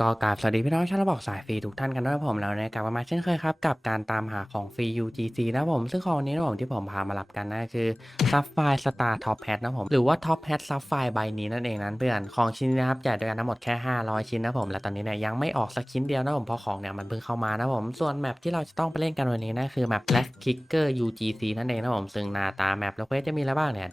ก็กราบสวัสดีพี่น้องชาวระบอกสายฟรีทุกท่านกันด้วยผมแล้วในกลับมาเช่นเคยครับ กับการตามหาของฟรี UGC นะผม ซึ่งของวันนี้นะผมที่ผมพามารับกันนั่นก็คือ Sapphire Star Top Hat นะผม หรือว่า Top Hat Sapphire ใบนี้นั่นเองนั้นเพื่อนของชิ้นนะครับแจกด้วยกันทั้งหมดแค่ 500 ชิ้นนะผม และตอนนี้เนี่ยยังไม่ออกสักชิ้นเดียวนะผมเพราะของเนี่ยมันเพิ่งเข้ามานะผมส่วนแมปที่เราจะต้องไปเล่นกันวันนี้นั่นคือแมป Last Kicker UGC นั่นเองนะผมซึ่งหน้าตาแมปแล้วเควสจะมีอะไรบ้างเนี่ยเ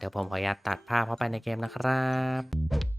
ดี๋ยวผมขออนุญาตตัดภาพเข้าไปในเกมนะครับ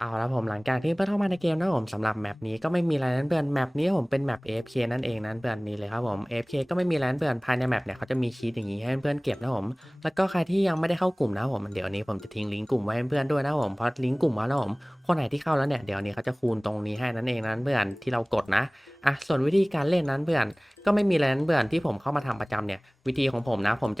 เอาละผมหลังจากที่เพื่อนเข้ามาในเกมนะผมสำหรับแมปนี้ก็ไม่มีอะไรนั้นเพื่อนแมปนี้ผมเป็นแมป AFK นั่นเองนั้นเพื่อนนี่เลยครับผม AFK ก็ไม่มีอะไรนั้นเพื่อนภายในแมปเนี่ยเขาจะมีชีตอย่างนี้ให้เพื่อนเก็บนะผมแล้วก็ใครที่ยังไม่ได้เข้ากลุ่มนะผมเดี๋ยวนี้ผมจะทิ้งลิงก์กลุ่มไว้ให้เพื่อนด้วยนะผมเพราะลิงก์กลุ่มมาแล้วผมคนไหนที่เข้าแล้วเนี่ยเดี๋ยวนี้เขาจะคูณตรงนี้ให้นั่นเองนั้นเพื่อนที่เรากดนะอะส่วนวิธีการเล่นนั้นเพื่อนก็ไม่มีอะไรนั้นเพื่อนที่ผมเข้ามาทำประจำเนี่ยวิธีของผมนะ ผมจ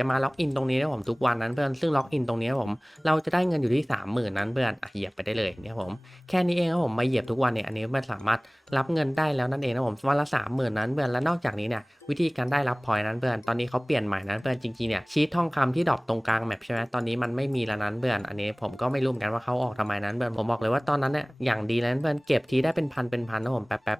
ะมาล็อกอินตรงนี้นะผมทุกวันนั้นเพื่อนซึ่งล็อกอินตรงนี้ผมเราจะได้เงินอยู่ที่ 3 0,000นั้นเพื่อนอะเหยียบไปได้เลยเนี่ยผมแค่นี้เองครับผมมาเหยียบทุกวันเนี่ยอันนี้มันสามารถรับเงินได้แล้วนั่นเองนะผมวันละสามหมื่นนั้นเพื่อนและนอกจากนี้เนี่ยวิธีการได้รับพอยนั้นเพื่อนตอนนี้เขาเปลี่ยนใหม่นั้นเพื่อนจริงๆเนี่ยชีททองคำที่ดรอปตรงกลางแมปใช่ไหมตอนนี้มันไม่มีแล้วนั้นเพื่อนอันนี้ผมก็ไม่รู้เหมือนกันว่าเขาออกทำไมนั้นเพื่อนผมบอกเลยว่าตอนนั้นเนี่ยอย่างดีแล้วนั้นเพื่อนเก็บทีได้เป็นพันเป็นพันนะผมแป๊บ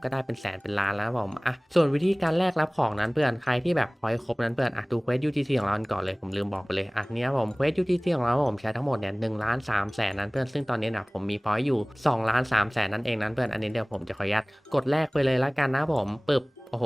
ๆก็ได้เป็นแสนเป็นล้านแล้วนะผมอะส่วนวิธีการแลกรับของนั้นเพื่อนใครที่แบบพอยครบนั้นเพื่อนอะดูเควส UTC ของเราก่อนเลยผมลืมบอกไปเลยอะเนี่ยผมเควส UTC ของเราผมใช้ทั้งหมดเนี่ยหนึ่งล้านสามแสนนั้นเพื่อนซึ่งตอนนี้นะผมมีพอยต์อยู่2ล้าน3แสนนั่นเองนั้นเพื่อนอันนี้เดี๋ยวผมจะขออนุญาตกดแลกไปเลยละกันนะผมปึบโอ้โห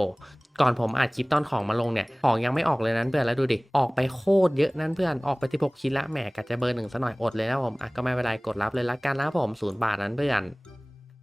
ก่อนผมอัดคลิปตอนของมาลงเนี่ย ของยังไม่ออกเลยนั้นเพื่อนแล้วดูดิ ออกไปโคตรเยอะนั้นเพื่อน ออกไปที่6ชิ้นละแหมกัจะเบอร์หนึ่งซะหน่อยอดเลยนะผมอะก็ไม่เป็นไรกดรับเลยละกันนะผมศูนย์บาทนั้นเพื่อน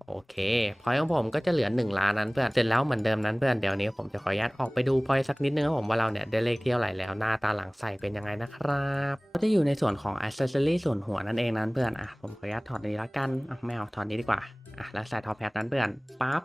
โอเค พอยของผมก็จะเหลือ 1 ล้านนั้นเพื่อน เสร็จแล้วเหมือนเดิมนั้นเพื่อน เดี๋ยวนี้ผมจะขออนุญาตออกไปดูพอยสักนิดนึงครับผมว่าเราเนี่ยได้เลขเที่เท่าไหร่แล้วหน้าตาหลังใส่เป็นยังไงนะครับก็จะอยู่ในส่วนของอ c เซ s ซอรี่ส่วนหัวนั่นเองนั้นเพื่อน อะผมขออนุญาตถอดนี้ละกันอะไม่เอาถอดนี้ดีกว่า อะแล้วใส่ท็อปแพดนั้นเพื่อนปั๊บ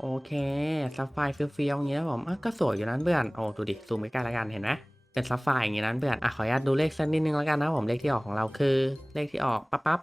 โอเคซับไฟเฟี้ยวๆอย่างเงี้ยครับผมอะก็สวยอยู่นั้นเพื่อน โอ้ดูดิซูมใกล้ๆแล้วกันเห็นไหมเป็นซับไฟอย่างงี้นั้นเพื่อน อะขออนุญาตดูเลขสักนิดนึงล้วกันนะผมเลขที่ออกของเราคือเลขที่ออกปั๊บปั๊บ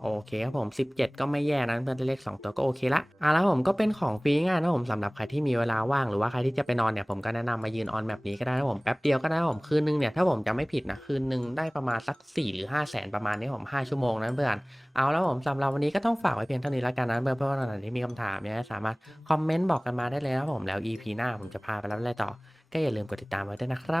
โอเคครับผม 17 ก็ไม่แย่นะเพื่อนเลข 2 ตัวก็โอเคละอะแล้วผมก็เป็นของฟรีง่ายนะผมสำหรับใครที่มีเวลาว่างหรือว่าใครที่จะไปนอนเนี่ยผมก็แนะนำมายืนออนแบบนี้ก็ได้นะผมแป๊บเดียวก็ได้นะผมคืนนึงเนี่ยถ้าผมจะไม่ผิดนะคืนนึงได้ประมาณสัก 4 หรือ5แสนประมาณนี้ผม 5 ชั่วโมงนั้นเพื่อนเอาแล้วผมสำหรับวันนี้ก็ต้องฝากไว้เพียงเท่านี้ล้วกันนะเพื่อนเพราะว่าตอนที่มีคำถามเนี่ยสามารถคอมเมนต์บอกกันมาได้เลยนะผมแล้ว EP หน้าผมจะพาไปรับอะไรต่อ ก็อย่าลืมกดติดตามไว้ด้วยนะครั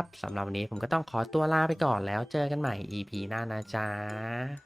บสำหรับวันนี้ผมก็ต้องขอตัวลาไปก่อนแล้วเจอกันใหม่ EP หน้านะจ๊ะ